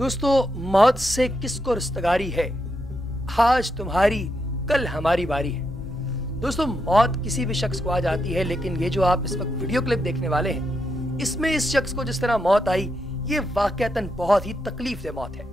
दोस्तों, मौत से किसको रिश्तेदारी है? आज तुम्हारी, कल हमारी बारी है। दोस्तों, मौत किसी भी शख्स को आ जाती है, लेकिन ये जो आप इस वक्त वीडियो क्लिप देखने वाले हैं, इसमें इस शख्स को जिस तरह मौत आई, ये वाकता बहुत ही तकलीफ़ दे मौत है।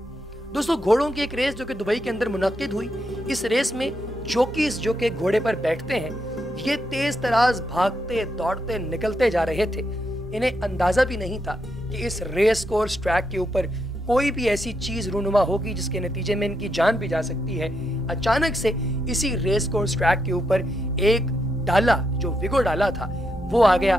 दोस्तों, घोड़ों की एक रेस जो कि दुबई के अंदर मुनद हुई, इस रेस में जोकीस जो के घोड़े पर बैठते हैं, ये तेज तराज भागते, दौड़ते, निकलते जा रहे थे। इन्हें अंदाज़ा भी नहीं था कि इस रेस कोर्स ट्रैक के ऊपर कोई भी ऐसी चीज़ रूनुमा होगी जिसके नतीजे में इनकी जान भी जा सकती है। अचानक से इसी रेस कोर्स ट्रैक के ऊपर एक डाला, जो विगो डाला था, वो आ गया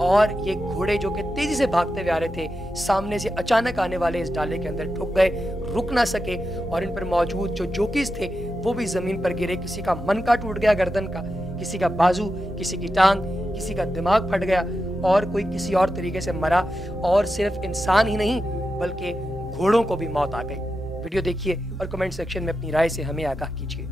और ये घोड़े जो कि तेज़ी से भागते हुए आ रहे थे, सामने से अचानक आने वाले इस डाले के अंदर ठुक गए, रुक ना सके और इन पर मौजूद जो जोकीज थे, वो भी ज़मीन पर गिरे। किसी का मन का टूट गया गर्दन का, किसी का बाजू, किसी की टांग, किसी का दिमाग फट गया और कोई किसी और तरीके से मरा और सिर्फ़ इंसान ही नहीं, बल्कि घोड़ों को भी मौत आ गई। वीडियो देखिए और कमेंट सेक्शन में अपनी राय से हमें आगाह कीजिए।